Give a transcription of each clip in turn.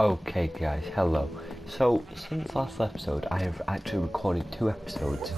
Okay guys, hello. So, since last episode I have actually recorded two episodes,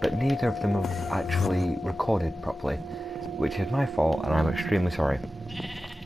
but neither of them have actually recorded properly, which is my fault and I'm extremely sorry.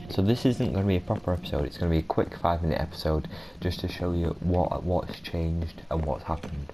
So this isn't going to be a proper episode, it's going to be a quick 5 minute episode just to show you what what's changed and what's happened.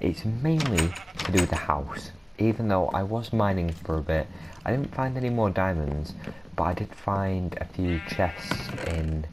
It's mainly to do with the house. Even though I was mining for a bit, I didn't find any more diamonds, but I did find a few chests in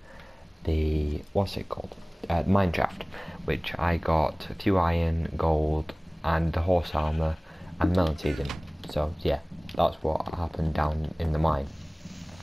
the what's it called? Uh, mineshaft which I got a few iron gold and the horse armor and melon seeding so yeah that's what happened down in the mine.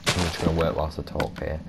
I'm just to work whilst I talk here.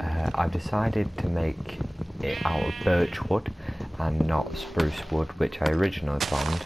Uh, I've decided to make it out of birch wood and not spruce wood which I originally planned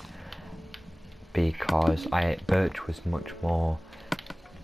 because I birch was much more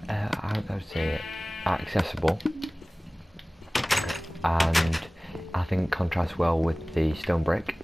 uh, how would I say it accessible and I think contrasts well with the stone brick.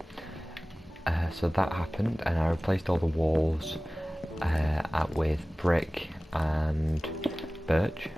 Uh, so that happened and I replaced all the walls uh, with brick and birch.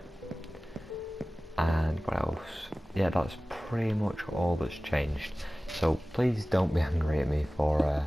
And what else? Yeah, that's pretty much all that's changed. So please don't be angry at me for uh,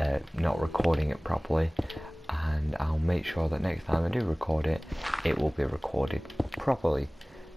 uh, not recording it properly. And I'll make sure that next time I do record it, it will be recorded properly.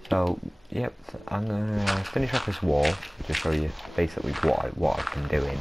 So, yep, I'm to finish off this wall just show you basically what, I, what I've been doing.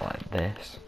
Like this.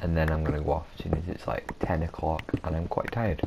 And then I'm to go off as soon as it's like 10 o'clock and I'm quite tired.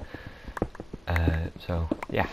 Uh, so, yeah.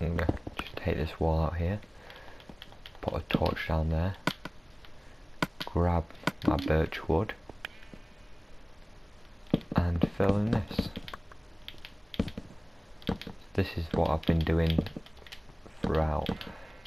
I'm to just take this wall out here. Put a torch down there. Grab my birch wood. And fill in this this is what I've been doing throughout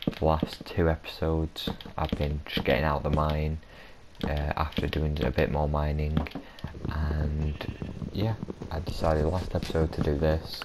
the last two episodes. I've been just getting out of the mine uh, after doing a bit more mining. And yeah I decided last episode to do this.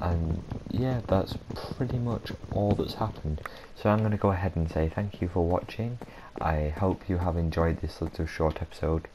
And yeah that's pretty much all that's happened. So I'm going to go ahead and say thank you for watching. I hope you have enjoyed this little short episode.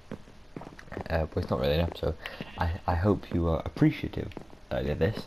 Uh, well it's not really an episode. I, I hope you are appreciative did this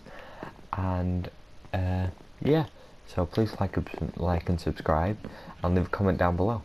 and uh, yeah. So please like like and subscribe and leave a comment down below.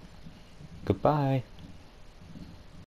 Goodbye